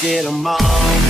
get 'em all.